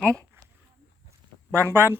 เอาบางบ้าน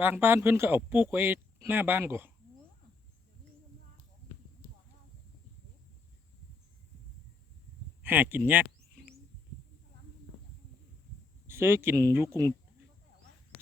บางบ้านเพิ่นก็เอาปลูกไว้หน้าบ้านก็หากินยากซื้อกินอยู่กรุง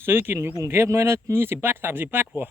ซื้อกินอยู่กรุงเทพน้อยนะยี่สิบบาทสามสิบบาทพอ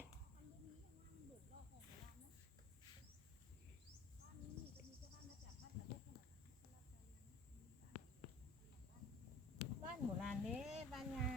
บ้านโบราณเด้บ้านยา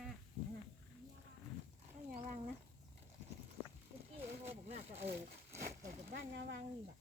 นะบ้านยาวังนะเมื่อกี้ไอ้โหบ อกน่าจะเออเกิดจากบ้านยาวังนี่แหละ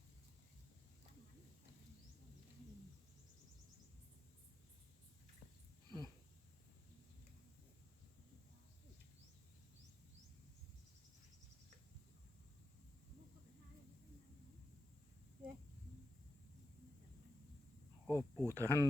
โอ้ปู่แต่ท่าน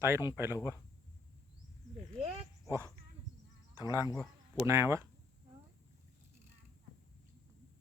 ไต่ลงไปแล้ววะเด็กเล็กทางล่างวะปู่นาวะ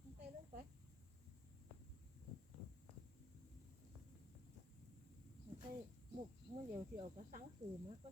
มันไปลงไปมัน ไปบุกเมื่อเดี๋ยวที่เอากระสังสูมาก็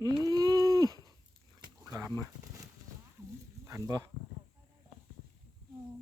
อืมลามมาทันบ่อืม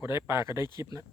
บ่ได้ปลาก็ได้คลิปนะ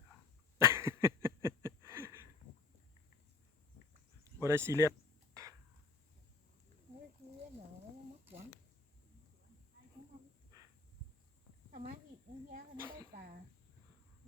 บ่ได้ซีเรียสไม่ได้ซื้อหนูมักหวังทำไมอีกเฮียมันไม่ได้ปลา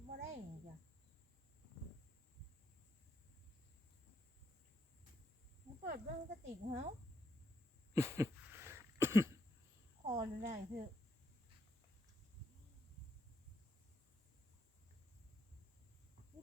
ไม่ได้อย่างจ้ะมันเปิดเรื่องกระติกเฮาคอได้เถอ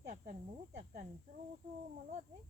จักกันรู้จักกันสู้สู้มาลดนี่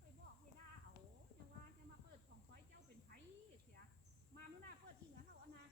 ไปบอกให้ด่าเอาจะว่าจะมาเปิดของคอยเจ้าเป็นไผเสียมาเมื่อหน้าเปิดอีกแล้วเท่าอันะ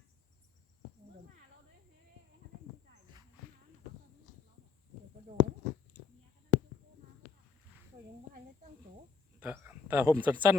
เมื่อหน้าเราเลยเฮ้ให้ให้ได้มีใจให้ได้น้ำเราก็มีเราเดี๋ยวก็โดนเมียก็ได้โทรมาก็ยังบ้านแล้วตั้งสูแต่ผมสั้น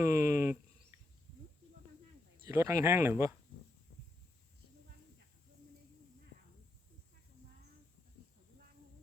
ที่รถทั้งไปๆขี่รถห้างหน่อยบ่ เมื่อวานรู้จักเพื่อนไม่ได้ยุ่งหน้าเอาคักลงมาติดเขาอยู่ล่างนู้น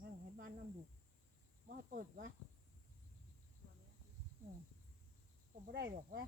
นั่นให้บ้านน้ำดุว่าเปิดวะอืมเขาไม่ได้หรอกวะ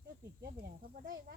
เจ้าติดเจ้าเป็นอย่างเขาไม่ได้วะ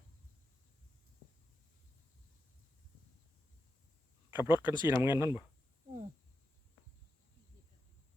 ขับรถกันสีน้ำเงินนั่นบ่อืม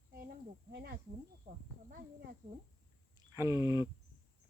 ให้น้ำดุให้หน้าศูนย์ก่อนชาวบ้านอยู่หน้าศูนย์อัน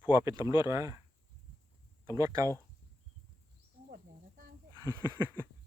ผัวเป็นตำรวจวะตำรวจเก่าทั้งหมดอย่างกระตั้งเถอะ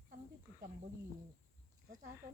ทำพฤติกรรมบดีประชาชน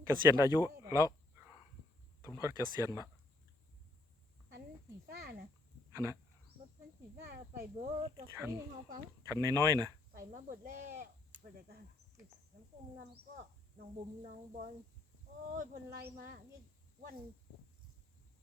เกษียณอายุแล้วตำรวจเกษียณละคันสีฟ้านะอันนั้นรถคันสีฟ้าไปเบิร์ดจะคุยให้เขาฟังคันน้อยๆนะไปมาเบิดแล้วไปเด็กกันจิบน้ำกุ้งน้ำก็น้องบุ๋มน้องบอลโอ้ยเพิ่นไล่มานี่วัน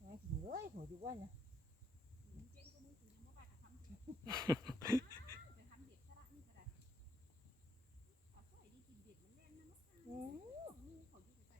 ไงถึงเลยหัวอยู่วันนะ เจ๊งก็มือถือยังบ่บาดทำไปทำเด็ดซะละนี่ก็ได้เอาสวยดีกินเด็ดมันเล่นนะมั้ง อืม เขาอยู่ใ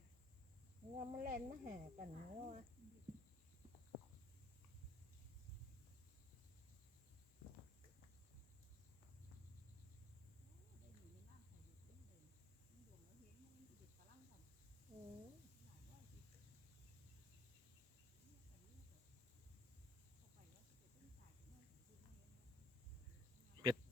ส่ งามันแล่นมาหากันเนาะ อืม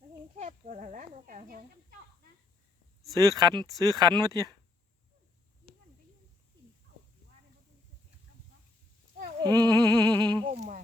มันเห็น แคบกว่าละละดูกันฮะซื้อคันซื้อคันวะที่อ้าวอืโอ้มโอ้มา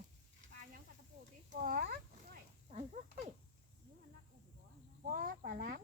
ปลายังกระตะปูติขวาตายเฮ้ยขวาปลาล้ำ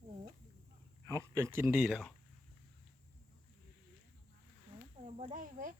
เออเอาเปลี่ยนกินดีแล้วเออบ่ได้เว้ย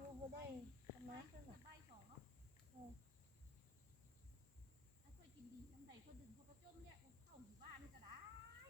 มูเขาได้ทำไมเพื่อนได้สองเนาะเออถ้าเคยกินดีทั้งใดเขาดึงเขาก็จมเนี่ยเข้าอยู่บ้านนี่ก็ได้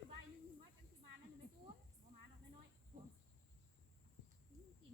ใบหนึ่งว่าจังสิมานั่นไม่ตุ้นบ่มาหรอกน้อยๆกิน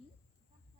ก็เพื่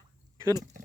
ะขึ้น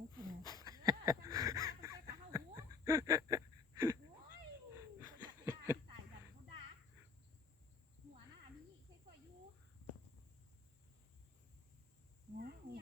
ม่กินอืม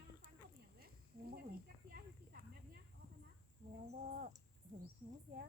ยังบ่ถึงยังบ่ถึงชิ้เสีย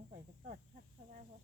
ไม่ไปก็ตอดชักเข้าไปพอ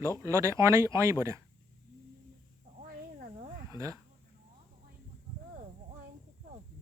แล้วเราได้อ้อยในอ้อยบ่เนี่ยอ้อยน่ะเนาะเด้อเอออ้อยที่เข้ากิน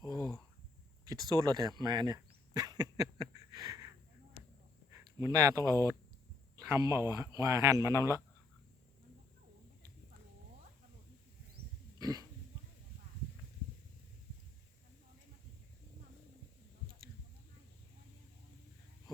โอ้ผิดสูตรเราเนี่ยมาเนี่ยมื้อหน้าต้องเอาทำเอาว่าหั่นมานำละ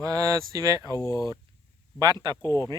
ว่าสิแวะเอาบ้านตะโกไหม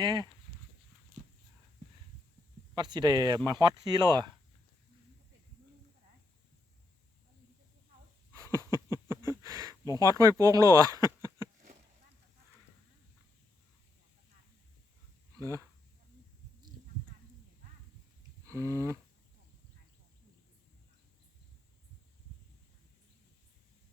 ปัดสิเดมาฮอตที่แล้วอะหมองฮอตห้วยโป้งแล้วอะเนอะ